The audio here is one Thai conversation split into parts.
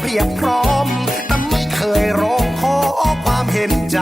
เพียบพร้อม แต่ไม่เคยร้องขอความเห็นใจ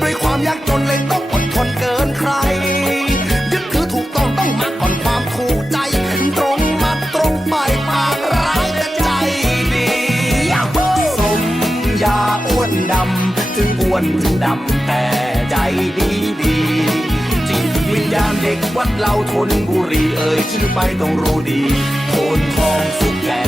ด้วยความยากจนเลยต้องอดทนเกินใคร ยึดถือถูกต้องต้องมาก่อนความถูกใจ ตรงมาตรงไปปากร้ายแต่ใจดีสมยาอ้วนดำ ถึงอ้วนถึงดำแต่ใจดีดีจิตวิญญาณเด็กวัดเราทนบุรีเอ่ยชื่อไปต้องรู้ดีโทนทองสุกแก่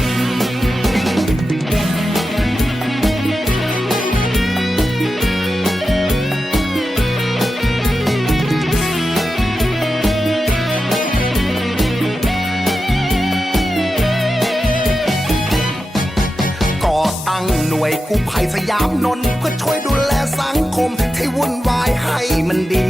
ภัยสยามนนท์เพื่อช่วยดูแลสังคมที่วุ่นวายให้มันดี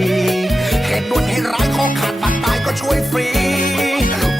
เหตุด่วนเหตุร้ายขอขาดบาดตายก็ช่วยฟรี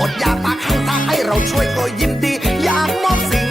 อดอยากตาข้างตาให้เราช่วยก็ยินดี อยากมอบสิ่ง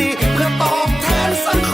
ดีๆ เพื่อตอบแทนสังค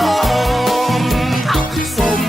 มเอาสม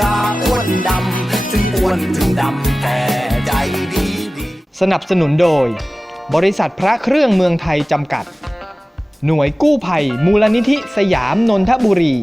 ยาอ้วนดำถึงอ้วนถึงดำแต่ใจดีดีสนับสนุนโดย บริษัทพระเครื่องเมืองไทยจำกัด หน่วยกู้ภัยมูลนิธิสยามนนทบุรี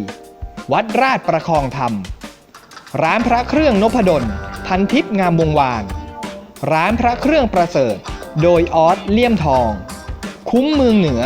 วัดราชประคองธรรม ร้านพระเครื่องนพดล พันทิพย์งามวงวาน ร้านพระเครื่องประเสริฐ โดยออสเลี่ยมทอง คุ้มเมืองเหนือ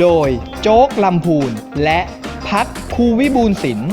โดยโจ๊กลำพูน และพัดคูวิบูลศิลป์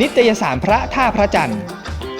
นิตยสารพระท่าพระจันทร์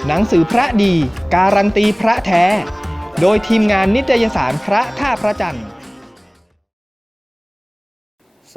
หนังสือพระดี การันตีพระแท้ โดยทีมงานนิตยสารพระท่าพระจันทร์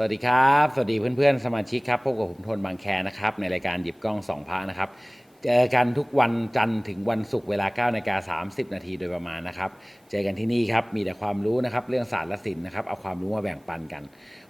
วัสดีครับ สวัสดีเพื่อนๆ สมาชิกครับ พบกับผมทนบางแคนะครับ ในรายการหยิบกล้องสองพระนะครับ เจอกันทุกวันจันทร์ถึงวันศุกร์เวลา9นาฬิกา30 นาทีโดยประมาณนะครับ เจอกันที่นี่ครับ มีแต่ความรู้นะครับ เรื่องศาสตร์และศิลป์นะครับ เอาความรู้มาแบ่งปันกัน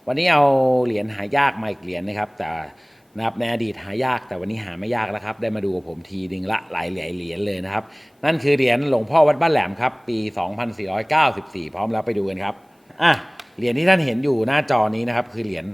วันนี้เอาเหรียญหายากมาอีกเหรียญนะครับ แต่นะครับในอดีตหายากแต่วันนี้หาไม่ยากแล้วครับ ได้มาดูกับผมทีหนึ่งละหลายเหรียญเหรียญเลยนะครับ นั่นคือเหรียญหลวงพ่อวัดบ้านแหลมครับ ปี 2494 พร้อมแล้วไปดูกันครับ อะ เหรียญที่ท่านเห็นอยู่หน้าจอนี้นะครับ คือเหรียญ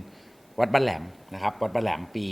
วัดบ้านแหลมนะครับ วัดบ้านแหลมปี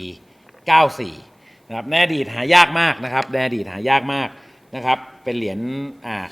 94 นะครับในอดีตหายากมากนะครับในอดีตหายากมากนะครับ เป็นเหรียญ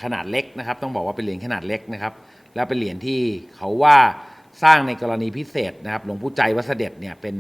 ขนาดเล็กนะครับ ต้องบอกว่าเป็นเหรียญขนาดเล็กนะครับ แล้วเป็นเหรียญที่เขาว่าสร้างในกรณีพิเศษนะครับ หลวงปู่ใจวัดเสด็จเนี่ยเป็น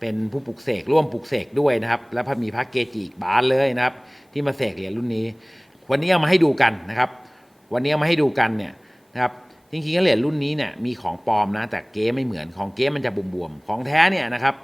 เป็นผู้ปลุกเสกร่วมปลุกเสกด้วยนะครับ และพระมีพระเกจิอีกบานเลยนะครับ ที่มาเสกเหรียญรุ่นนี้ วันนี้เอามาให้ดูกันนะครับ วันนี้เอามาให้ดูกันเนี่ยนะครับ จริงๆแล้วเหรียญรุ่นนี้เนี่ยมีของปลอมนะ แต่เก๊ไม่เหมือนของเก๊มันจะบวมๆของแท้เนี่ยนะครับ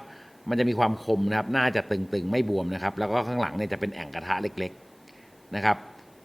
มันจะมีความคมนะครับน้าจะตึงๆไม่บวมนะครับ แล้วก็ข้างหลังเนี่ยจะเป็นแอ่งกระทะเล็กๆนะครับ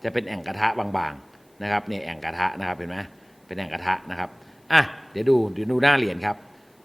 จะเป็นแอ่งกระทะบางๆนะครับเนี่ยแอ่งกระทะนะครับเห็นไหมเป็นแอ่งกระทะนะครับอะเดี๋ยวดูเดี๋ยวดูหน้าเหรียญครับ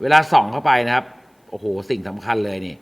เวลาส่องเข้าไปนะครับโอ้โหสิ่งสำคัญเลยนี่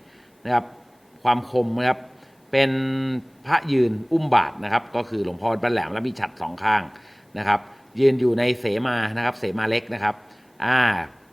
นะครับความคมนะครับเป็นพระยืนอุ้มบาทนะครับ ก็คือหลวงพ่อบ้านแหลมและมีฉัดสองข้างนะครับ ยืนอยู่ในเสมานะครับเสมาเล็กนะครับอ่า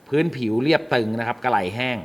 พื้นผิวเรียบตึงนะครับกระไหลแห้ง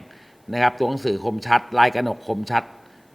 นะครับ ตัวหนังสือคมชัด ลายกระหนกคมชัด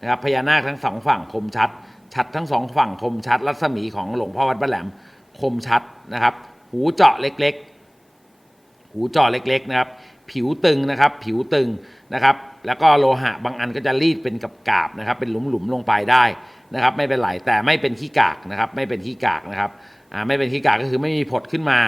นะครับพญานาคทั้งสองฝั่งคมชัด ชัดทั้งสองฝั่งคมชัด รัศมีของหลวงพ่อวัดบ้านแหลมคมชัดนะครับ หูเจาะเล็กๆ หูเจาะเล็กๆนะครับ ผิวตึงนะครับ ผิวตึงนะครับ แล้วก็โลหะบางอันก็จะรีดเป็นกับกาบนะครับ เป็นหลุมๆลงไปได้นะครับ ไม่เป็นไรแต่ไม่เป็นขี้กากนะครับ ไม่เป็นขี้กากนะครับ อ่าไม่เป็นขี้กากก็คือไม่มีผดขึ้นมา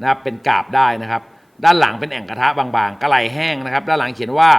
นะครับเป็นกาบได้นะครับ ด้านหลังเป็นแอ่งกระทะบางๆกระไหลแห้งนะครับ ด้านหลังเขียนว่า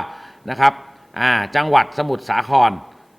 นะครับอ่าจังหวัดสมุทรสาคร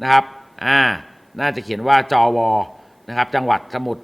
นะครับอ่าน่าจะเขียนว่าจอวนะครับ จังหวัดสมุทร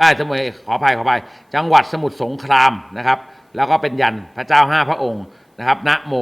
อ่าสมุทรขออภัยขออภัยจังหวัดสมุทรสงครามนะครับ แล้วก็เป็นยันพระเจ้าห้าพระองค์นะครับนะโม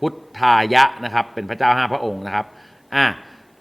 พุทธายะนะครับ เป็นพระเจ้าห้าพระองค์นะครับอ่า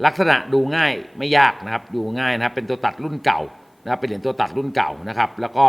ลักษณะดูง่ายไม่ยากนะครับ ดูง่ายนะครับ เป็นตัวตัดรุ่นเก่า นะครับเป็นเหรียญตัวตัดรุ่นเก่านะครับ แล้วก็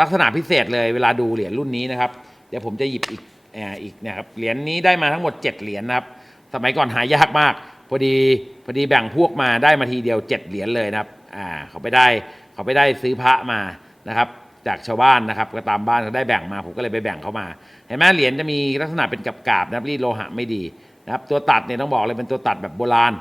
ลักษณะพิเศษเลยเวลาดูเหรียญรุ่นนี้นะครับ เดี๋ยวผมจะหยิบอีกเอ่ออีกเนะครับเหรียญนี้ได้มาทั้งหมด 7 เหรียญนะครับ สมัยก่อนหายากมาก พอดีพอดีแบ่งพวกมาได้มาทีเดียว 7 เหรียญเลยนะครับอ่าเขาไปได้เขาไปได้ซื้อพระมานะครับ จากชาวบ้านนะครับ ก็ตามบ้านเขาได้แบ่งมาผมก็เลยไปแบ่งเขามา เห็นไหมเหรียญจะมีลักษณะเป็นกับกาบนะครับรีดโลหะไม่ดีนะครับตัวตัดเนี่ยต้องบอกเลยเป็นตัวตัดแบบโบราณ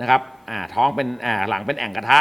นะครับอ่าท้องเป็นอ่าหลังเป็นแอ่งกระทะ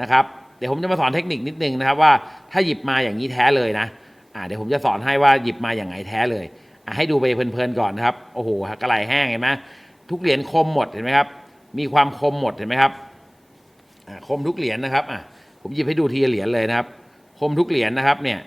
นะครับ ดี๋ยวผมจะมาสอนเทคนิคนิดนึงนะครับว่าถ้าหยิบมาอย่างนี้แท้เลยนะอ่าเดี๋ยวผมจะสอนให้ว่าหยิบมาอย่างไงแท้เลยอะให้ดูไปเพลินๆก่อนนะครับโอ้โหกระไหลแห้งเห็นไหมทุกเหรียญคมหมดเห็นไหมครับ มีความคมหมดเห็นไหมครับอ่าคมทุกเหรียญนะครับอะผมหยิบให้ดูทีเหรียญเลยนะครับ คมทุกเหรียญนะครับเนี่ย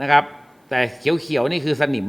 นะครับ แต่เขียวๆนี่คือสนิม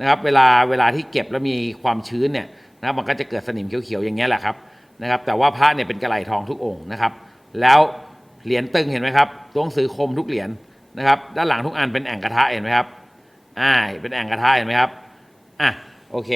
นะครับ เวลาเวลาที่เก็บแล้วมีความชื้นเนี่ยนะครับมันก็จะเกิดสนิมเขียวๆอย่างเงี้ยแหละครับนะครับ แต่ว่าพระเนี่ยเป็นกระไหลทองทุกองค์นะครับ แล้ว เหรียญตึงเห็นไหมครับตัวหนังสือคมทุกเหรียญนะครับ ด้านหลังทุกอันเป็นแอ่งกระทะเห็นไหมครับอ่าเป็นแอ่งกระทะเห็นไหมครับอะโอเค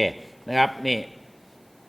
นะครับนี่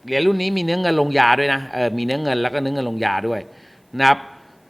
เหรียญรุ่นนี้มีเนื้อเงินลงยาด้วยนะเออมีเนื้อเงินแล้วก็เนื้อเงินลงยาด้วยนะครับ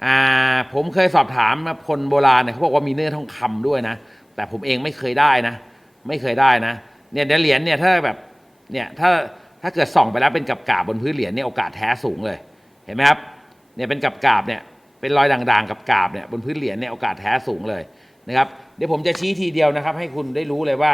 อ่าผมเคยสอบถามคนโบราณเนี่ยเขาบอกว่ามีเนื้อทองคำด้วยนะ แต่ผมเองไม่เคยได้นะ ไม่เคยได้นะเนี่ยเหรียญเนี่ยถ้าแบบเนี่ยถ้าถ้าเกิดส่องไปแล้วเป็นกับกาบบนพื้นเหรียญเนี่ยโอกาสแท้สูงเลยเห็นไหมครับเนี่ยเป็นกับกาบเนี่ย เป็นรอยด่างๆกับกาบเนี่ยบนพื้นเหรียญเนี่ยโอกาสแท้สูงเลยนะครับเดี๋ยวผมจะชี้ทีเดียวนะครับ ให้คุณได้รู้เลยว่า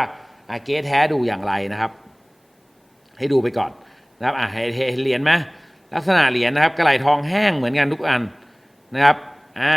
อะเก๊แท้ดูอย่างไรนะครับ ให้ดูไปก่อนนะครับอะเห็นเห็นเหรียญไหมลักษณะเหรียญนะครับกระไหลทองแห้งเหมือนกันทุกอันนะครับอ่า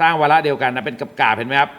สร้างวาระเดียวกันนะเป็นกับกาบเห็นไหมครับ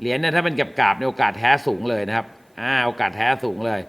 เหรียญเนี่ยถ้าเป็นกับกาบเนี่ยโอกาสแท้สูงเลยนะครับอ่าโอกาสแท้สูงเลย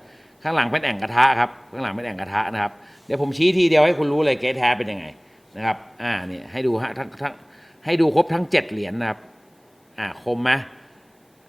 ข้างหลังเป็นแอ่งกระทะครับข้างหลังเป็นแอ่งกระทะนะครับเดี๋ยวผมชี้ทีเดียวให้คุณรู้เลยเก๊แท้เป็นยังไง นะครับอ่าเนี่ยให้ดูฮะทั้งทั้งให้ดูครบทั้งเจ็ดเหรียญนะครับอ่าคมไหม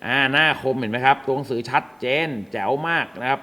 อ่าหน้าคมเห็นไหมครับ ตัวหนังสือชัดเจนแจ๋วมากนะครับ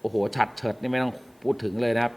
โอ้โหฉัดเฉิดนี่ไม่ต้องพูดถึงเลยนะครับ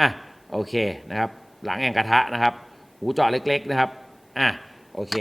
อะโอเคนะครับ หลังแองกระทะนะครับ หูเจาะเล็ก ๆนะครับอะโอเค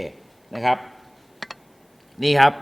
นะครับ นี่ครับ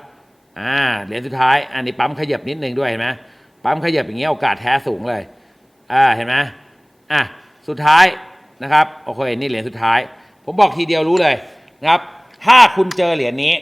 อ่าเหรียญสุดท้าย อันนี้ปั๊มขยับนิดนึงด้วยเห็นไหมปั๊มขยับอย่างเงี้ยโอกาสแท้สูงเลยอ่าเห็นไหมอะสุดท้าย นะครับโอเคนี่เหรียญสุดท้าย ผมบอกทีเดียวรู้เลยนะครับ ถ้าคุณเจอเหรียญนี้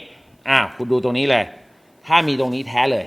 อ่าคุณดูตรงนี้เลย ถ้ามีตรงนี้แท้เลย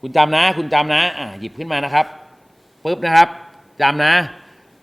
คุณจำนะ คุณจำนะอ่าหยิบขึ้นมานะครับปุ๊บนะครับจำนะ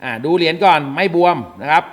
อ่าดูเหรียญก่อนไม่บวมนะครับ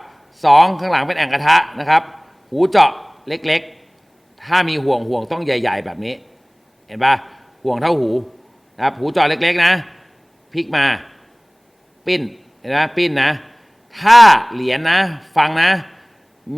สองข้างหลังเป็นแอ่งกระทะนะครับ หูเจาะเล็กๆ ถ้ามีห่วงห่วงต้องใหญ่ ๆ แบบนี้ เห็นปะห่วงเท่าหูนะครับหูเจาะเล็ก ๆ นะพลิกมา ปิ้นเห็นไหมปิ้นนะ ถ้าเหรียญนะฟังนะ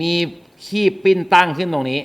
มีขีบปิ้นตั้งขึ้นตรงนี้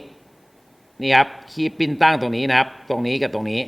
นี่ครับขีบปิ้นตั้งตรงนี้นะครับ ตรงนี้กับตรงนี้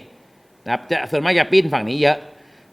นะครับ จะส่วนมากจะปิ้นฝั่งนี้เยอะ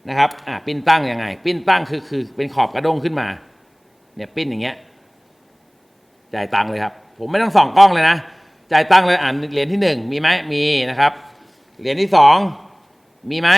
นะครับ อ่าปิ้นตั้งยังไง ปิ้นตั้งคือคือเป็นขอบกระด้งขึ้นมา เนี่ยปิ้นอย่างเงี้ย จ่ายตังค์เลยครับ ผมไม่ต้องส่องกล้องเลยนะ จ่ายตังค์เลย อ่านเหรียญที่หนึ่งมีไหมมีนะครับ เหรียญที่สองมีไหม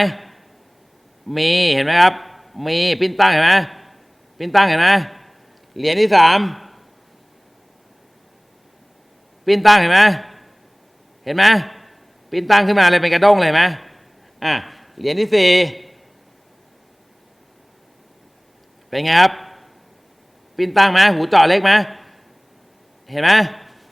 มี เห็นไหมครับ มี ปิ้นตั้งเห็นไหมปิ้นตั้งเห็นไหม เหรียญที่สามปิ้นตั้งเห็นไหมเห็นไหมปิ้นตั้งขึ้นมาเลยเป็นกระด้งเลยไหมอะเหรียญที่สี่เป็นไงครับ ปิ้นตั้งไหมหูเจาะเล็กไหมเห็นไหม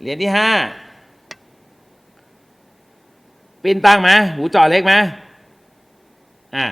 เหรียญที่ห้าปิ้นตั้งไหมหูเจาะเล็กไหมอ่า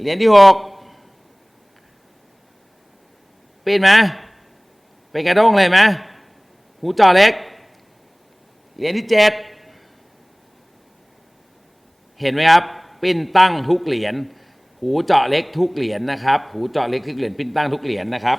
เหรียญที่หกปิ้นไหม เป็นกระด้งเลยไหมหูเจาะเล็ก เหรียญที่เจ็ดเห็นไหมครับ ปิ้นตั้งทุกเหรียญ หูเจาะเล็กทุกเหรียญนะครับ หูเจาะเล็กทุกเหรียญปิ้นตั้งทุกเหรียญนะครับ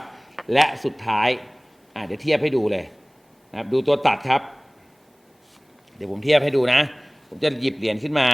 และสุดท้ายอ่าเดี๋ยวเทียบให้ดูเลยนะครับดูตัวตัดครับ เดี๋ยวผมเทียบให้ดูนะ ผมจะหยิบเหรียญขึ้นมา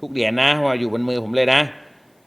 ทุกเหรียญนะว่าอยู่บนมือผมเลยนะ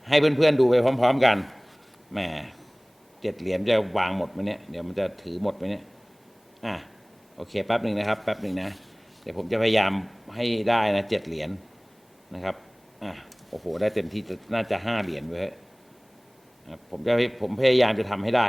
ให้เพื่อนๆดูไปพร้อม ๆ กันแหม เจ็ดเหรียญจะวางหมดไหมเนี่ยเดี๋ยวมันจะถือหมดไหมเนี่ยอะโอเคแป๊บหนึ่งนะครับแป๊บหนึ่งนะ เดี๋ยวผมจะพยายามให้ได้นะเจ็ดเหรียญนะครับอะโอ้โหได้เต็มที่น่าจะห้าเหรียญเว้ยอะผมจะผมพยายามจะทำให้ได้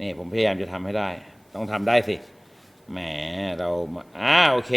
นี่ผมพยายามจะทำให้ได้ ต้องทำได้สิแหมเรามาอ่าโอเค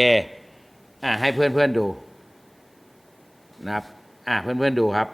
อ่าให้เพื่อนเพื่อนดูนะครับอ่าเพื่อนเพื่อนดูครับ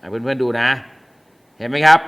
อ่าเพื่อนเพื่อนดูนะ เห็นไหมครับ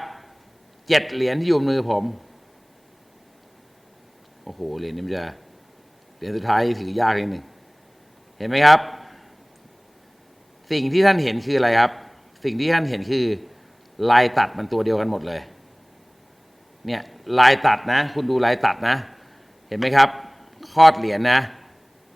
เจ็ดเหรียญที่อยู่มือผม โอ้โห เหรียญนี้มันจะ เหรียญสุดท้ายถือยากนิดหนึ่ง เห็นไหมครับ สิ่งที่ท่านเห็นคืออะไรครับ สิ่งที่ท่านเห็นคือ ลายตัดมันตัวเดียวกันหมดเลย เนี่ยลายตัดนะ คุณดูลายตัดนะ เห็นไหมครับ คอดเหรียญนะ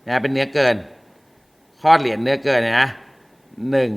นะเป็นเนื้อเกิน คอดเหรียญเนื้อเกินนะหนึ่ง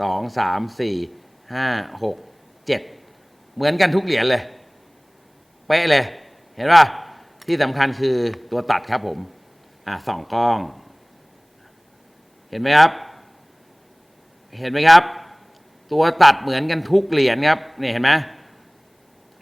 สองสามสี่ห้าหกเจ็ด เหมือนกันทุกเหรียญเลย เป๊ะเลย เห็นป่ะ ที่สำคัญคือตัวตัดครับผม อะสองกล้อง เห็นไหมครับ เห็นไหมครับ ตัวตัดเหมือนกันทุกเหรียญครับเนี่ยเห็นไหม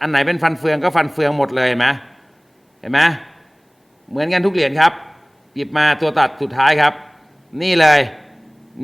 อันไหนเป็นฟันเฟืองก็ฟันเฟืองหมดเลยเห็นไหมเห็นไหมเหมือนกันทุกเหรียญครับ หยิบมาตัวตัดสุดท้ายครับ นี่เลย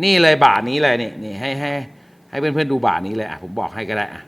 นี่เลยบาทนี้เลยนี่นี่ให้ให้ให้เพื่อนๆดูบาทนี้เลยอะผมบอกให้ก็ได้อะ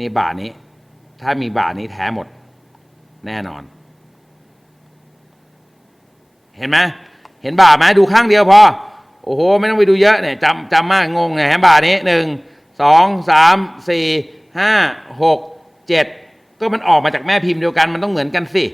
นี่บาทนี้ ถ้ามีบาทนี้แท้หมด แน่นอน เห็นไหมเห็นบาทไหมดูข้างเดียวพอ โอ้โห ไม่ต้องไปดูเยอะเนี่ยจำจำมากงงไงเห็นบาทนี้หนึ่งสองสามสี่ห้าหกเจ็ดก็มันออกมาจากแม่พิมพ์เดียวกันมันต้องเหมือนกันสิ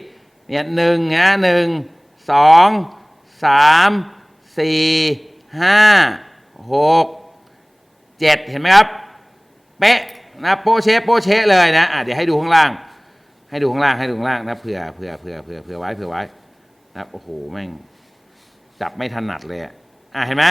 เนี่ยหนึ่งนะหนึ่งสองสามสี่ห้าหกเจ็ดเห็นไหมครับ เป๊ะ นะโปเชโปเชเลยนะอะเดี๋ยวให้ดูข้างล่าง ให้ดูข้างล่างให้ดูข้างล่างนะเผื่อเผื่อเผื่อเผื่อเผื่อไว้เผื่อไว้นะโอ้โหแม่งจับไม่ถนัดเลยอะเห็นไหม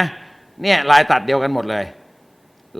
เนี่ยลายตัดเดียวกันหมดเลย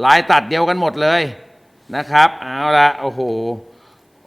ลายตัดเดียวกันหมดเลยนะครับเอาละโอ้โห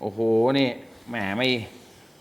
โอ้โหนี่แหมไม่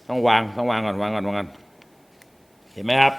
ต้องวางต้องวางก่อนวางก่อนวางก่อนเห็นไหมครับ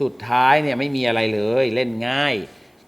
สุดท้ายเนี่ยไม่มีอะไรเลยเล่นง่าย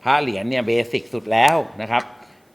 พระเหรียญเนี่ยเบสิกสุดแล้วนะครับ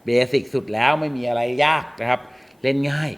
เบสิกสุดแล้วไม่มีอะไรยากนะครับ เล่นง่าย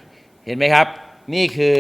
เห็นไหมครับ นี่คือ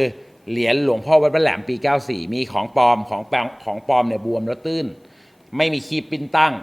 เหรียญหลวงพ่อวัดพระแหลมปี 94 มีของปลอมของแปลงของปลอมเนี่ยบวมแล้วตื้น ไม่มีคีบปิ้นตั้ง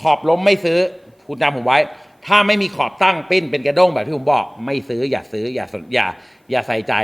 ขอบล้มไม่ซื้อคุณจำผมไว้ ถ้าไม่มีขอบตั้งปิ้นเป็นกระด้งแบบที่ผมบอก ไม่ซื้ออย่าซื้ออย่าสนอย่าอย่าใส่ใจ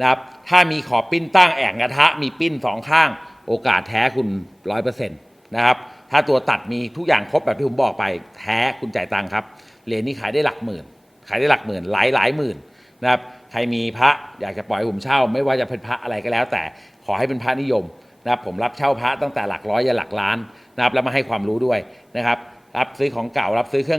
นะครับถ้ามีขอบปิ้นตั้งแอ่งกระทะ มีปิ้นสองข้าง โอกาสแท้คุณร้อยเปอร์เซ็นต์นะครับถ้าตัวตัดมีทุกอย่างครบแบบที่ผมบอกไป แท้คุณจ่ายตังค์ครับ เหรียญนี้ขายได้หลักหมื่น ขายได้หลักหมื่น หลายหลายหมื่นนะครับใครมีพระอยากจะปล่อยให้ผมเช่า ไม่ว่าจะเป็นพระอะไรก็แล้ว แต่ขอให้เป็นพระนิยมนะครับผมรับเช่าพระตั้งแต่หลักร้อยยันหลักล้านนะครับแล้วมาให้ความรู้ด้วยนะครับรับซื้อของเก่ารับซื้อเครื่อ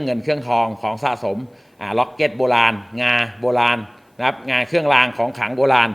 งเงินเครื่องทองของสะสมอ่าล็อกเก็ตโบราณ งาโบราณนะครับงานเครื่องรางของขลังโบราณ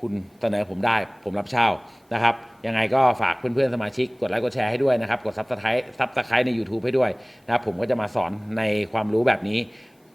คุณเสนอผมได้ ผมรับเช่านะครับ ยังไงก็ฝากเพื่อนๆสมาชิกกดไลค์กดแชร์ให้ด้วยนะครับ กดซับสไครต์ซับสไครต์ใน YouTube ให้ด้วยนะครับผมก็จะมาสอนในความรู้แบบนี้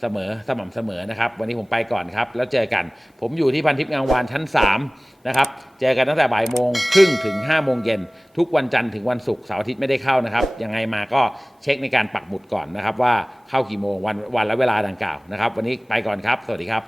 เสมอสม่ำเสมอนะครับ วันนี้ผมไปก่อนครับ แล้วเจอกัน ผมอยู่ที่พันทิพย์งามวานชั้น3นะครับเจอกันตั้งแต่บ่ายโมงครึ่งถึง5โมงเย็นทุกวันจันทร์ถึงวันศุกร์เสาร์อาทิตย์ไม่ได้เข้านะครับ ยังไงมาก็เช็คในการปักหมุดก่อนนะครับ ว่าเข้ากี่โมงวันวันและเวลาดังกล่าวนะครับ วันนี้ไปก่อนครับ สวัสดีครับ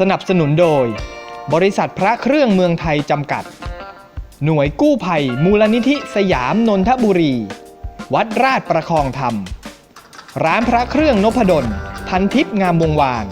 สนับสนุนโดย บริษัทพระเครื่องเมืองไทยจำกัด หน่วยกู้ภัย มูลนิธิสยามนนทบุรี วัดราชประคองธรรม ร้านพระเครื่องนพดล พันทิพย์งามวงวาน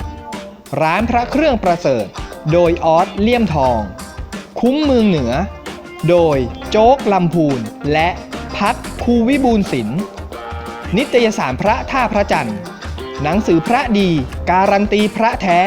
ร้านพระเครื่องประเสริฐ โดยออสเลี่ยมทอง คุ้มเมืองเหนือ โดยโจ๊กลำพูน และพัดคูวิบูลศิลป์นิตยสารพระท่าพระจันทร์ หนังสือพระดี การันตีพระแท้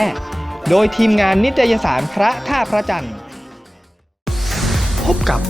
โดยทีมงานนิตยสารพระท่าพระจันทร์ พบกับ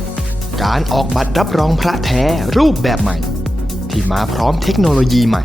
การออกบัตรรับรองพระแท้รูปแบบใหม่ ที่มาพร้อมเทคโนโลยีใหม่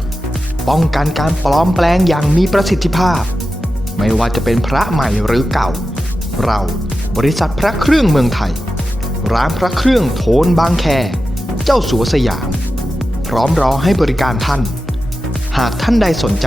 ป้องกันการปลอมแปลงอย่างมีประสิทธิภาพ ไม่ว่าจะเป็นพระใหม่หรือเก่า เราบริษัทพระเครื่องเมืองไทย ร้านพระเครื่องโทนบางแค เจ้าสัวสยาม พร้อมรอให้บริการท่าน หากท่านใดสนใจ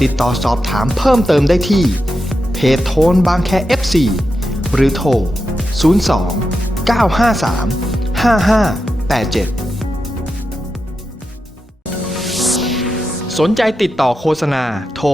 ติดต่อสอบถามเพิ่มเติมได้ที่เพจโทนบางแค FC หรือโทร 02 953 5587 สนใจติดต่อโฆษณาโทร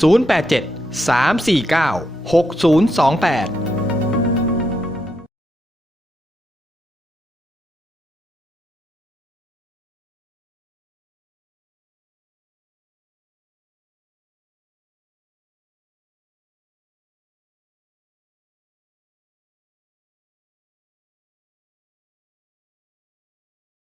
087 349 6028